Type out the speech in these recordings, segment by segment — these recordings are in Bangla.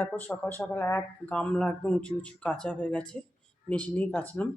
দেখো সকাল সকাল এক গামলা একদম উঁচু উঁচু কাঁচা হয়ে গেছে। মেশিনেই কাচলাম।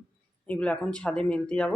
এগুলো এখন ছাদে মেলতে যাব।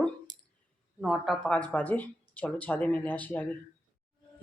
নটা পাঁচ বাজে। চলো ছাদে মেলে আসি আগে।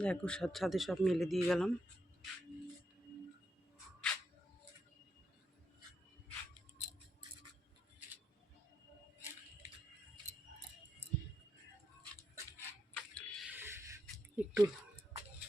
দেখো ছাদে সব মেলে দিয়ে গেলাম। একটু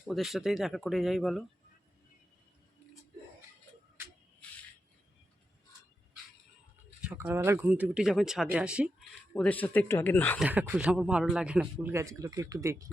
ওদের সাথেই দেখা করে যাই, বলো। সকালবেলা থেকে উঠে যখন ছাদে আসি, ওদের সাথে একটু আগে না দেখা করলে আমার ভালো লাগে না। ফুল গাছগুলোকে একটু দেখি।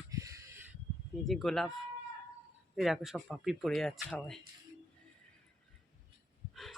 এই যে গোলাপ দেখো সব পাপড়ি পড়ে যাচ্ছে হাওয়ায়।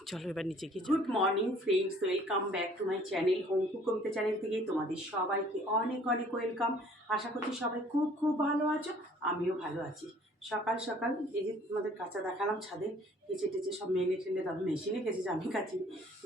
চলো এবার নিচে গিয়ে good morning friends welcome back to my channel হোমকু কবিতা চ্যানেল থেকে তোমাদের সবাইকে অনেক অনেক ওয়েলকাম আশা করছি সবাই খুব খুব ভালো আছো, আমিও ভালো আছি। সকাল সকাল এই যে তোমাদের কাঁচা দেখালাম ছাদে, কেচে টেচে সব মেলে ঠেলে তবে মেশিনে গেছে আমি কাছি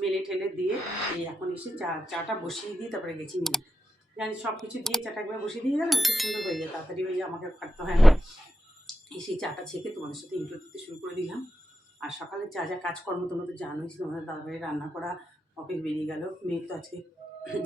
মেলে ঠেলে দিয়ে এই এখন এসে চা, চাটা বসিয়ে দিয়ে তারপরে গেছি নিয়ে। জানি সব কিছু দিয়ে চাটা একবার বসিয়ে দিয়ে গেলাম, খুব সুন্দর হয়ে যায়, তাড়াতাড়ি হয়ে আমাকে কাটতে হয় না। এসে চাটা ছেঁকে তোমাদের সাথে ইন্টার দিতে শুরু করে দিলাম। আর সকালে যা যা কাজকর্ম তোমরা তো জানোই, তোমাদের দাদাভাই রান্না করা অফিস বেরিয়ে গেল। মেয়ের তো আজকে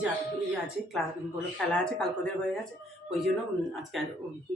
যা ইয়ে আছে ক্লাস বলো খেলা আছে কালকে ওদের হয়ে গেছে ওই জন্য আজকে আর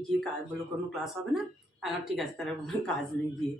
গিয়ে কাজ বলো কোনো ক্লাস হবে না। আমার ঠিক আছে তারা কোনো কাজ নেই গিয়ে।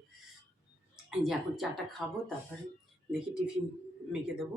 যে এখন চাটা খাব, তারপরে দেখি টিফিন মেখে দেবো।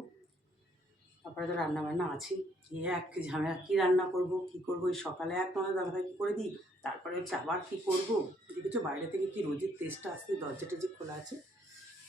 তারপরে তো রান্না বান্না আছে এই এক ঝামেলা, কী রান্না করব, কি করব? এই সকালে এক তোমাদের দাদাভাই কী করে দিই? তারপরে হচ্ছে আবার কী করব? দেখেছ, বাইরে থেকে কি রোদের তেজটা আসছে দরজাটা যে খোলা আছে।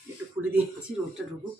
একটু খুলে দিয়েছি রোদটা ঢুকুক।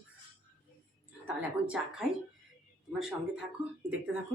তাহলে এখন চা খাই। তোমার সঙ্গে থাকো, দেখতে থাকো।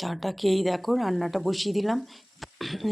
চাটা খেয়েই দেখো, রান্নাটা বসিয়ে দিলাম।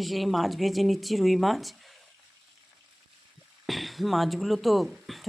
সেই মাছ ভেজে নিচ্ছি, রুই মাছ। মাছগুলো তো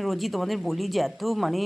রোজই তোমাদের বলি যে এত মানে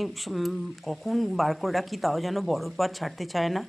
কখন বার করে রাখি তাও যেন বরফ আর ছাড়তে চায় না।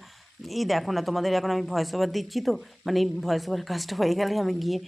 এই দেখো না, তোমাদের এখন আমি ভয়েস ওভার দিচ্ছি তো মানে ভয়েস ওভার কাজটা হয়ে গেলে আমি গিয়ে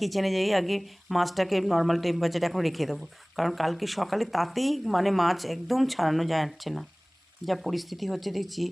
কিচেনে যাই আগে মাছটাকে নর্মাল টেম্পারেচারে এখন রেখে দেবো। কারণ কালকে সকালে তাতেই মানে মাছ একদম ছাড়ানো যাচ্ছে না। যা পরিস্থিতি হচ্ছে দেখছি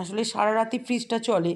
আসলে সারা রাতি ফ্রিজটা চলে।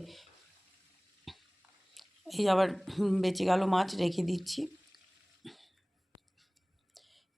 এই আবার বেঁচে গেল মাছ, রেখে দিচ্ছি।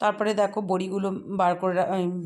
তারপরে দেখো বড়িগুলো বার করে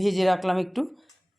ভেজে রাখলাম একটু।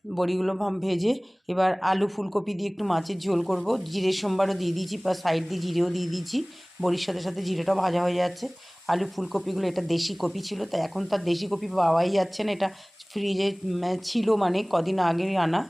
বড়িগুলো ভেজে এবার আলু ফুলকপি দিয়ে একটু মাছের ঝোল করব। জিরে সোমবারও দিয়ে দিয়েছি, বা সাইড দিয়ে জিরেও দিয়ে দিয়েছি। বড়ির সাথে সাথে জিরেটাও ভাজা হয়ে যাচ্ছে। আলু ফুলকপিগুলো এটা দেশি কপি ছিল, তা এখন তার দেশি কপি পাওয়াই যাচ্ছে না। এটা ফ্রিজে ছিল মানে কদিন আগেই আনা।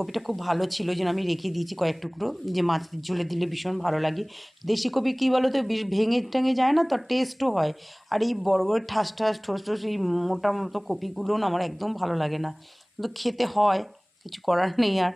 কপিটা খুব ভালো ছিল যেন আমি রেখে দিয়েছি কয়েক টুকরো, যে মাছের ঝোলে দিলে ভীষণ ভালো লাগে। দেশি কপি কী বলো তো ভেঙে টেঙে যায় না, তো টেস্টও হয়। আর এই বড় বড় ঠাস ঠাস, ঠোস ঠোস, এই মোটা মতো কপিগুলো না আমার একদম ভালো লাগে না। কিন্তু খেতে হয়, কিছু করার নেই আর।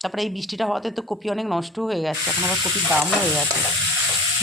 তারপরে এই বৃষ্টিটা হওয়াতে তো কপি অনেক নষ্ট হয়ে গেছে, এখন আবার কপির দামও হয়ে গেছে।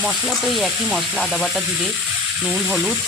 মশলা তো এই একই মশলা, আদা বাটা জিরে, নুন, হলুদ,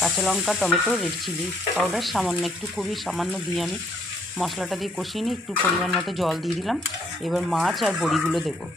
কাঁচা লঙ্কা, টমেটো, রেড চিলি, পাউডার, সামান্য একটু খুবই সামান্য দিয়ে আমি। মশলাটা দিয়ে কষিয়ে নিই একটু পরিমাণ মতো জল দিয়ে দিলাম। এবার মাছ আর বড়িগুলো দেবো।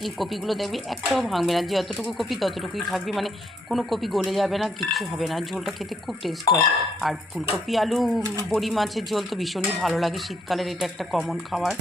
এই কপিগুলো দেখবি একটাও ভাঙবে না। যতটুকু কপি ততটুকুই থাকবে। মানে কোনো কপি গলে যাবে না, কিচ্ছু হবে না। ঝোলটা খেতে খুব টেস্ট হয়। আর ফুলকপি, আলু, বড়ি, মাছের ঝোল তো ভীষণই ভালো লাগে। শীতকালের এটা একটা কমন খাবার।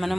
মানে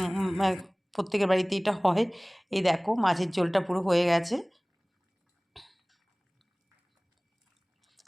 প্রত্যেকের বাড়িতে এটা হয়। এই দেখো, মাছের ঝোলটা পুরো হয়ে গেছে।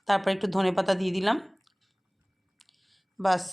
তারপর একটু ধনে পাতা দিয়ে দিলাম। বাস,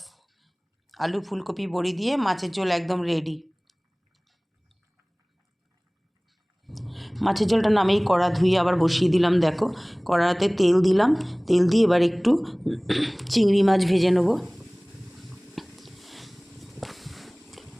আলু ফুলকপি বড়ি দিয়ে মাছের ঝোল একদম রেডি মাছের ঝোলটা নামেই কড়া ধুয়ে আবার বসিয়ে দিলাম, দেখো। কড়াতে তেল দিলাম, তেল দিয়ে এবার একটু চিংড়ি মাছ ভেজে নেব।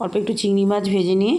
অল্প একটু চিংড়ি মাছ ভেজে নিয়ে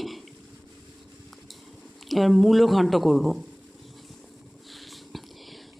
এবার মূলো ঘন্ট করব।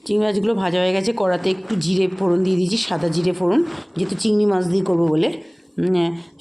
চিংড়ি মাছগুলো ভাজা হয়ে গেছে। কড়াতে একটু জিরে ফোড়ন দিয়ে দিয়েছি, সাদা জিরে ফোড়ন, যেহেতু চিংড়ি মাছ দিয়ে করব বলে।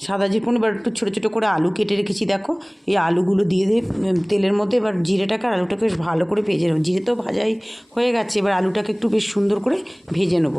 সাদা জিরে ফোড়ন, এবার একটু ছোটো ছোটো করে আলু কেটে রেখেছি, দেখো। এই আলুগুলো দিয়ে দিয়ে তেলের মধ্যে এবার জিরেটাকে আর আলুটাকে বেশ ভালো করে ভেজে নেব। জিরে তো ভাজাই হয়ে গেছে, এবার আলুটাকে একটু বেশ সুন্দর করে ভেজে নেব।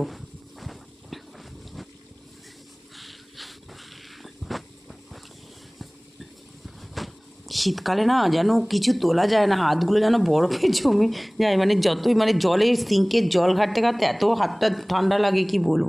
শীতকালে না যেন কিছু তোলা যায় না, হাতগুলো যেন বরফে জমে যায় মানে যতই মানে জলের সিঙ্কের জল ঘাটতে ঘাটতে এত হাতটা ঠান্ডা লাগে, কি বলব?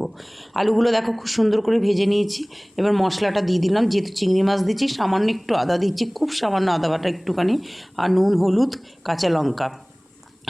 আলুগুলো দেখো খুব সুন্দর করে ভেজে নিয়েছি, এবার মশলাটা দিয়ে দিলাম, যেহেতু চিংড়ি মাছ দিচ্ছি, সামান্য একটু আদা দিচ্ছি, খুব সামান্য আদা বাটা একটুখানি, আর নুন, হলুদ, কাঁচা লঙ্কা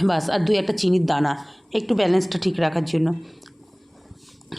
বাস আর দুই একটা চিনির দানা, একটু ব্যালেন্সটা ঠিক রাখার জন্য।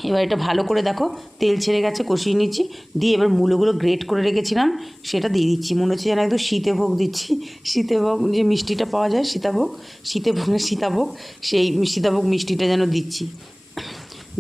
এবার এটা ভালো করে দেখো, তেল ছেড়ে গেছে, কষিয়ে নিচ্ছি। দিয়ে এবার মূলোগুলো গ্রেট করে রেখেছিলাম, সেটা দিয়ে দিচ্ছি। মনে হচ্ছে যেন একদম শীতে ভোগ দিচ্ছি। শীতে ভোগ যে মিষ্টিটা পাওয়া যায়, সীতাভোগ শীতে ভোগের সীতাভোগ, সেই সীতাভোগ মিষ্টিটা যেন দিচ্ছি।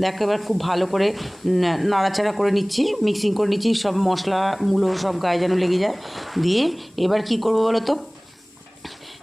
দেখো এবার খুব ভালো করে নাড়াচাড়া করে নিচ্ছি মিক্সিং করে নিচ্ছি, সব মশলা, মূলো সব গায়ে যেন লেগে যায়। দিয়ে এবার কি করব বলো তো?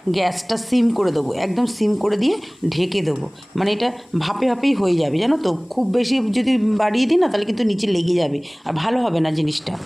গ্যাসটা সিম করে দেবো, একদম সিম করে দিয়ে ঢেকে দেবো। মানে এটা ভাপে ভাপেই হয়ে যাবে, জানো তো? খুব বেশি যদি বাড়িয়ে দিই না, তাহলে কিন্তু নিচে লেগে যাবে, আর ভালো হবে না জিনিসটা।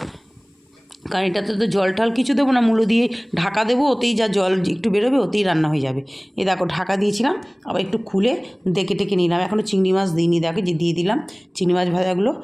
কারণ এটাতে তো জল টল কিছু দেবো না, মূলো দিয়ে ঢাকা দেবো, ওতেই যা জল একটু বেরোবে, ওতেই রান্না হয়ে যাবে। এ দেখো, ঢাকা দিয়েছিলাম, আবার একটু খুলে দেখে টেকে নিলাম। এখনও চিংড়ি মাছ দিইনি, দেখো যে দিয়ে দিলাম। চিংড়ি মাছ ভাজাগুলো,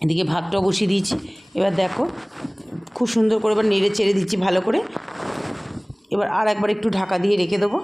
এদিকে ভাতটাও বসিয়ে দিয়েছি। এবার দেখো, খুব সুন্দর করে এবার নেড়ে চেড়ে দিচ্ছি ভালো করে। এবার আর একবার একটু ঢাকা দিয়ে রেখে দেবো।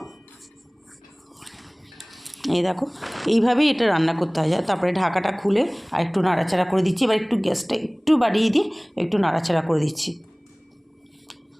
এই দেখো, এইভাবেই এটা রান্না করতে হয়। তারপরে ঢাকাটা খুলে আর একটু নাড়াচাড়া করে দিচ্ছি। এবার একটু গ্যাসটা একটু বাড়িয়ে দিয়ে একটু নাড়াচাড়া করে দিচ্ছি।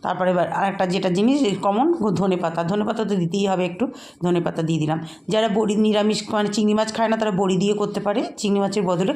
তারপরে এবার আরেকটা যেটা জিনিস কমন ধনে পাতা। ধনে পাতা তো দিতেই হবে একটু, ধনে পাতা দিয়ে দিলাম। যারা বড়ি, নিরামিষ মানে চিংড়ি মাছ খায় না, তারা বড়ি দিয়ে করতে পারে, চিংড়ি মাছের বদলে।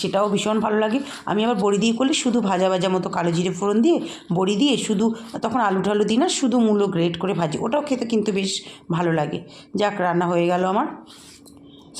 সেটাও ভীষণ ভালো লাগে। আমি আবার বড়ি দিয়ে করলে শুধু ভাজা ভাজা মতো কালো জিরে ফোড়ন দিয়ে, বড়ি দিয়ে শুধু তখন আলু টালু দিই না, শুধু মূলো গ্রেট করে ভাজি। ওটাও খেতে কিন্তু বেশ ভালো লাগে। যাক, রান্না হয়ে গেল আমার।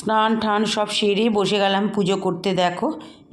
স্নান টান সব সেরে বসে গেলাম, পুজো করতে দেখো।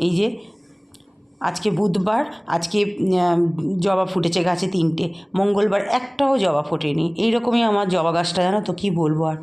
এই যে আজকে বুধবার, আজকে জবা ফুটেছে গাছে তিনটে। মঙ্গলবার একটাও জবা ফোটেনি। এইরকমই আমার জবা গাছটা, জানো তো কী বলব আর।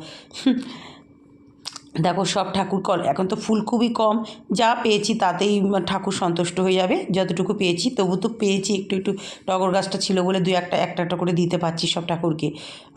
দেখো সব ঠাকুর কল এখন তো ফুল খুবই কম, যা পেয়েছি তাতেই ঠাকুর সন্তুষ্ট হয়ে যাবে, যতটুকু পেয়েছি, তবু তো পেয়েছি একটু একটু টগর গাছটা ছিল বলে দু একটা একটা একটা করে দিতে পারছি সব ঠাকুরকে।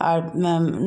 আর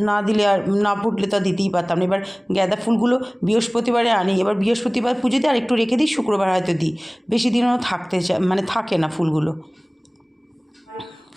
না দিলে আর, না ফুটলে তো দিতেই পারতাম না। এবার গাঁদা ফুলগুলো বৃহস্পতিবারে আনি, এবার বৃহস্পতিবার পুজোতে আর একটু রেখে দিই, শুক্রবার হয়তো দিই। বেশি দিনও থাকতে মানে থাকে না ফুলগুলো।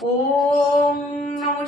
ওম নম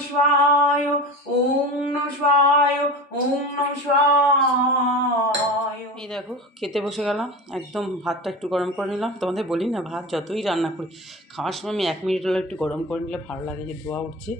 ওম নম শিবায়, ওম নম শিবায়। এই দেখো, খেতে বসে গেলাম, একদম ভাতটা একটু গরম করে নিলাম। তোমাদের বলি না, ভাত যতই রান্না করি, খাওয়ার সময় আমি এক মিনিট হলে একটু গরম করে নিলে ভালো লাগে যে ধোয়া উঠছে।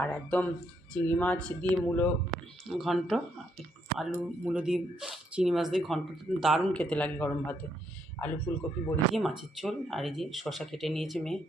আর একদম চিংড়ি মাছ দিয়ে মূলো ঘন্ট, আলু মূলো দিয়ে চিংড়ি মাছ দিয়ে ঘন্ট, দারুণ খেতে লাগে গরম ভাতে। আলু ফুলকপি, বড়ি দিয়ে মাছের ঝোল, আর এই যে শশা কেটে নিয়েছে মেয়ে।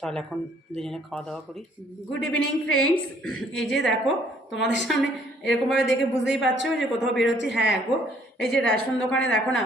তাহলে এখন দুজনে খাওয়া দাওয়া করি। গুড ইভিনিং ফ্রেন্ডস এই যে দেখো, তোমাদের সামনে এরকমভাবে দেখে বুঝতেই পারছ যে কোথাও বেরোচ্ছি। হ্যাঁ গো, এই যে রেশন দোকানে দেখো না,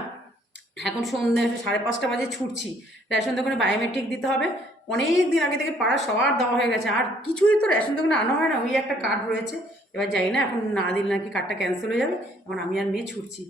এখন সন্ধ্যে সাড়ে পাঁচটা বাজে ছুটছি। রেশন দোকানে বায়োমেট্রিক দিতে হবে। অনেক দিন আগে থেকে পাড়া সবার দেওয়া হয়ে গেছে। আর কিছুই তো রেশন দোকানে আনা হয় না, ওই একটা কার্ড রয়েছে। এবার যাই না, এখন না দিলে নাকি কার্ডটা ক্যান্সেল হয়ে যাবে। এখন আমি আর মেয়ে ছুটছি।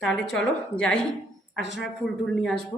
তাহলে চলো যাই, আসার সময় ফুল টুল নিয়ে আসব।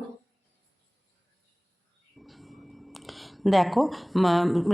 দেখো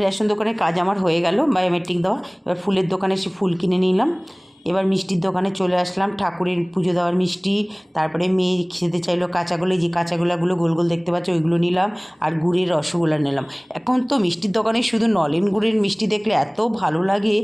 রেশন দোকানের কাজ আমার হয়ে গেল বায়োমেট্রিক দেওয়া। এবার ফুলের দোকানে এসে ফুল কিনে নিলাম। এবার মিষ্টির দোকানে চলে আসলাম, ঠাকুরের পুজো দেওয়ার মিষ্টি, তারপরে মেয়ে খেতে চাইলো কাঁচাগোলা যে কাঁচাগোলাগুলো গোল গোল দেখতে পাচ্ছ, ওইগুলো নিলাম, আর গুড়ের রসগোল্লা নিলাম। এখন তো মিষ্টির দোকানে শুধু নলেন গুড়ের মিষ্টি দেখলে এত ভালো লাগে।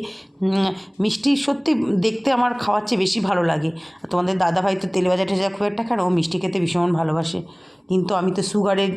মিষ্টি সত্যি দেখতে আমার খাওয়ার চেয়ে বেশি ভালো লাগে। তোমাদের দাদাভাই তো তেলে ভাজা টেজা খুব একটা খায় না, ও মিষ্টি খেতে ভীষণ ভালোবাসে। কিন্তু আমি তো সুগারের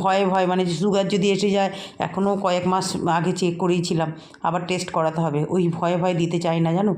ভয়ে, ভয় মানে সুগার যদি এসে যায়, এখনও কয়েক মাস আগে চেক করেইছিলাম। আবার টেস্ট করাতে হবে। ওই ভয়ে ভয়ে দিতে চাই না, জানো?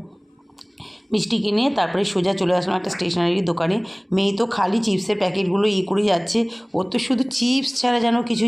মিষ্টি কিনে তারপরে সোজা চলে আসলাম একটা স্টেশনারি দোকানে। মেয়ে তো খালি চিপসের প্যাকেটগুলো ই করে যাচ্ছে। ও তো শুধু চিপস ছাড়া যেন কিছু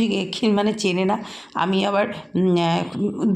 মানে চেনে না। আমি আবার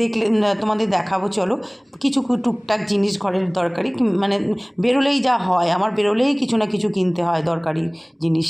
দেখলে তোমাদের দেখাবো, চলো। কিছু টুকটাক জিনিস ঘরের দরকারি। মানে বেরোলেই যা হয়, আমার বেরোলেই কিছু না কিছু কিনতে হয় দরকারি জিনিস।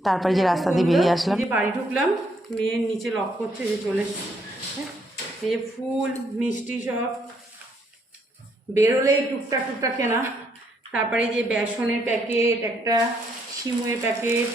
তারপরে যে রাস্তা দিয়ে বেরিয়ে আসলাম। বাড়ি ঢুকলাম মেয়ের নিচে লক করছে যে চলে। হ্যাঁ, এই যে ফুল মিষ্টি সব। বেরোলে টুকটাক টুকটাক কেনা। তারপরে যে বেসনের প্যাকেট একটা সিমুয়ের প্যাকেট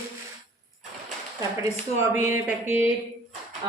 তারপরে সোয়াবিনের প্যাকেট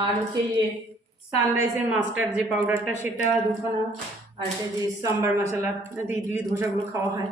আর হচ্ছে এই যে সানরাইজের মাস্টার যে পাউডারটা সেটা দুখানা আর এটা যে সাম্বার মশলা ইডলি ধোসাগুলো খাওয়া হয়।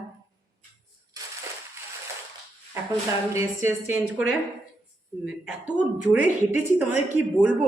এখন তার ড্রেস ট্রেস চেঞ্জ করে এত জোরে হেঁটেছি তোমাদের কি বলব?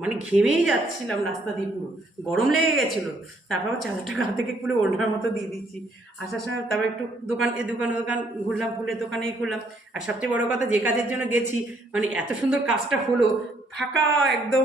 মানে ঘেমেই যাচ্ছিলাম রাস্তা দিয়ে পুরো। গরম লেগে গেছিল। তারপর আবার চাদরটা থেকে খুলে ওনার মতো দিয়ে দিচ্ছি। আসার সময় তারপর একটু দোকান, এ দোকান দোকান ঘুরলাম, ফুলের দোকানেই খুললাম আর সবচেয়ে বড় কথা যে কাজের জন্য গেছি মানে এত সুন্দর কাজটা হলো ফাঁকা একদম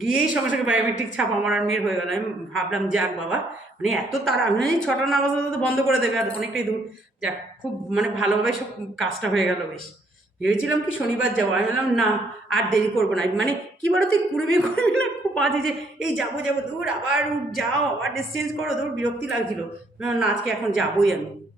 গিয়েই সঙ্গে সঙ্গে বায়োমেট্রিক ছাপ আমার আর মেয়ের হয়ে গেল। আমি ভাবলাম, যাক বাবা মানে এত তারা আমি জানি ছটা না বাজে বন্ধ করে দেবে, আর অনেকটাই দূর। যাক, খুব মানে ভালোভাবে সব কাজটা হয়ে গেল বেশ। ভেবেছিলাম কি শনিবার যাব। আমি বললাম, না, আর দেরি করব না। মানে কি বলো তুই কুড়মি কুড়মি না খুব বাজে যে, এই যাব যাব, দূর, আবার যাও, আবার ড্রেস চেঞ্জ করো, দূর। বিরক্তি লাগছিল। না না, আজকে এখন যাবোই আমি।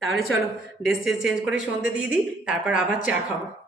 তাহলে চলো ড্রেস চেঞ্জ করে সন্ধে দিয়ে দিই, তারপর আবার চা খাব।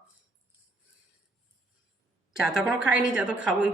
চা তো এখনও খাইনি, চা তো খাবোই।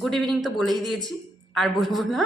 গুড ইভিনিং তো বলেই দিয়েছি, আর বলব না।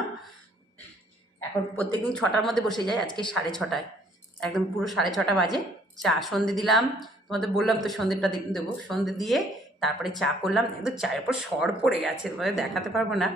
এখন প্রত্যেকদিন ছটার মধ্যে বসে যায় আজকে সাড়ে ছটায়। একদম পুরো সাড়ে ছটা বাজে। চা সন্ধে দিলাম, তোমাদের বললাম তো সন্ধেটা দেবো। সন্ধে দিয়ে তারপরে চা করলাম, একদম চায়ের পর সর পড়ে গেছে, তোমাদের দেখাতে পারব না।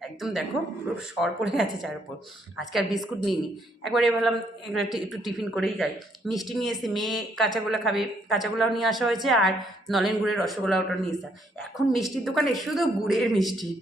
একদম দেখো সর পড়ে গেছে চার উপর আজকে আর বিস্কুট নিইনি। একবারে ভাবলাম এগুলো একটু- টিফিন করেই যাই। মিষ্টি নিয়ে এসে মেয়ে কাঁচাগোলা খাবে, কাঁচাগোলাও নিয়ে আসা হয়েছে আর নলেন গুড়ের রসগোল্লা ওটা নিয়ে এসা এখন মিষ্টির দোকানে শুধু গুড়ের মিষ্টি।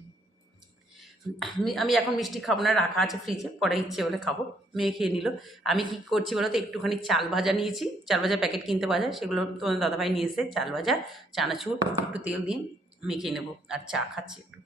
আমি- এখন মিষ্টি খাব না, রাখা আছে ফ্রিজে, পরে ইচ্ছে হলে খাব। মেয়ে খেয়ে নিল। আমি কি করছি বলো তো, একটুখানি চাল ভাজা নিয়েছি। চাল ভাজা প্যাকেট কিনতে বাজার, সেগুলো তোমার দাদাভাই নিয়ে এসে চাল ভাজা, চানাচুর, একটু তেল দিয়ে মেখে নেব, আর চা খাচ্ছি একটু।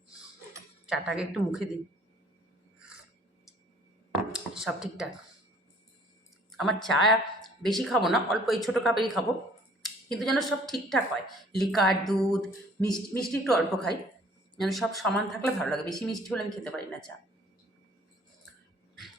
চাটাকে একটু মুখে দিই। সব ঠিকঠাক। আমার চা বেশি খাব না অল্প এই ছোটো কাপেরই খাব। কিন্তু যেন সব ঠিকঠাক হয়। লিকার দুধ মিষ্টি মিষ্টি একটু অল্প খাই। যেন সব সমান থাকলে ভালো লাগে। বেশি মিষ্টি হলে আমি খেতে পারি না চা।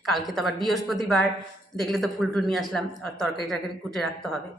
কালকে তো আবার বৃহস্পতিবার দেখলে তো ফুল টুল নিয়ে আসলাম। আর তরকারি টরকারি কুটে রাখতে হবে।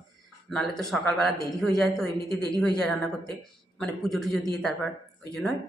নাহলে তো সকালবেলা দেরি হয়ে যায় তো এমনিতে দেরি হয়ে যায় রান্না করতে। মানে পুজো টুজো দিয়ে তারপর ওই জন্য উম,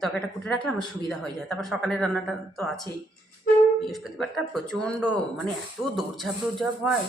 তরকারিটা কুটে রাখলে আমার সুবিধা হয়ে যায়। তারপর সকালের রান্নাটা তো আছেই। বৃহস্পতিবারটা প্রচণ্ড মানে এত দৌড়ঝাঁপ দৌড়ঝাঁপ হয়।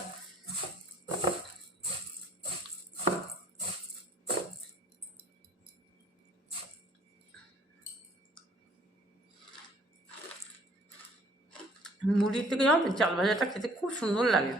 মুড়ির থেকে জানো তো, চাল ভাজাটা খেতে খুব সুন্দর লাগে।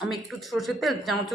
আমি একটু সর্ষের তেল, চামচ,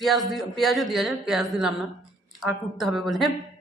পেঁয়াজ দি, পেঁয়াজও দেওয়া যায়, পেঁয়াজ দিলাম না। আর কুটতে হবে বলে।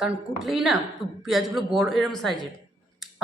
কারণ কুটলেই না পেঁয়াজগুলো বড় এরম সাইজের।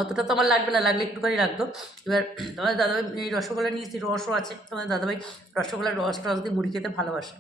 অতটা তো আমার লাগবে না, লাগলে একটুখানি লাগতো এবার তোমাদের দাদাভাই, এই রসগোল্লা নিয়েছি রসও আছে। তোমাদের দাদাভাই রসগোল্লার রস টস দিয়ে মুড়ি খেতে ভালোবাসে।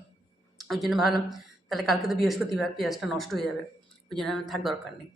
ওই জন্য ভাবলাম, তাহলে কালকে তো বৃহস্পতিবার, পেঁয়াজটা নষ্ট হয়ে যাবে। ওই জন্য আমার থাক, দরকার নেই।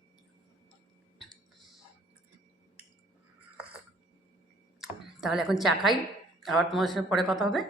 তাহলে এখন চা খাই, আবার তোমাদের সঙ্গে পরে কথা হবে।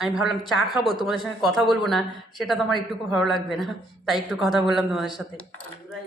আমি ভাবলাম চা খাব, তোমাদের সঙ্গে কথা বলব না, সেটা তো আমার একটুকু ভালো লাগবে না। তাই একটু কথা বললাম তোমাদের সাথে।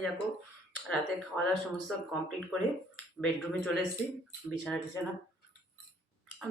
যাব রাতে খাওয়া দাওয়া সমস্ত কমপ্লিট করে বেডরুমে চলে এসেছি, বিছানা টিছানা।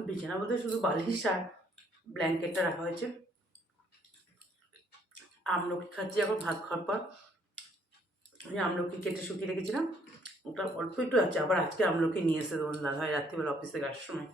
বিছানা বলতে শুধু বালিশ আর ব্ল্যাঙ্কেটটা রাখা হয়েছে। আমলকি খাচ্ছি এখন ভাত খাওয়ার পর। ওই আমলকি কেটে শুকিয়ে রেখেছিলাম, ওটা অল্প একটু আছে, আবার আজকে আমলকি নিয়ে এসে দেবো দাদা হয় রাত্রিবেলা অফিস থেকে সময়।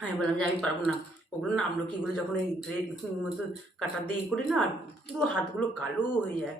আমি বললাম যে, আমি পারব না। ওগুলো না আমলকিগুলো যখন এই গ্রেড মতো কাটার দিয়ে করি না পুরো হাতগুলো কালো হয়ে যায়।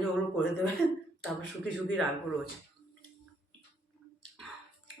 যে ওগুলো করে দেবে। তারপর শুকিয়ে শুকিয়ে রাখব রোজ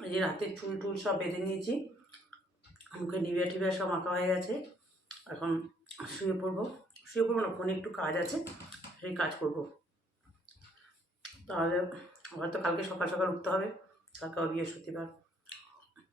এই যে রাতের চুল টুল সব বেঁধে নিয়েছি। মুখে নিবিয়া টিবিয়া সব আঁকা হয়ে গেছে। এখন শুয়ে পড়ব। শুয়ে পড়ব না, ফোনে একটু কাজ আছে, সেই কাজ করব। তাহলে হয়তো কালকে সকাল সকাল উঠতে হবে। কালকে বৃহস্পতিবার।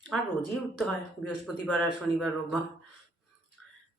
আর রোজই উঠতে হয়, বৃহস্পতিবার আর শনিবার, রোববার।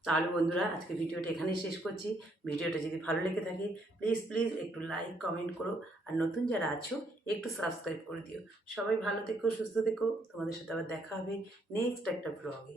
তাহলে বন্ধুরা আজকে ভিডিওটা এখানেই শেষ করছি। ভিডিওটা যদি ভালো লেগে থাকে প্লিজ প্লিজ একটু লাইক কমেন্ট করো। আর নতুন যারা আছো, একটু সাবস্ক্রাইব করে দিও। সবাই ভালো থেকো, সুস্থ থেকো। তোমাদের সাথে আবার দেখা হবে নেক্সট একটা ব্লগে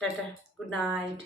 টাটা গুড নাইট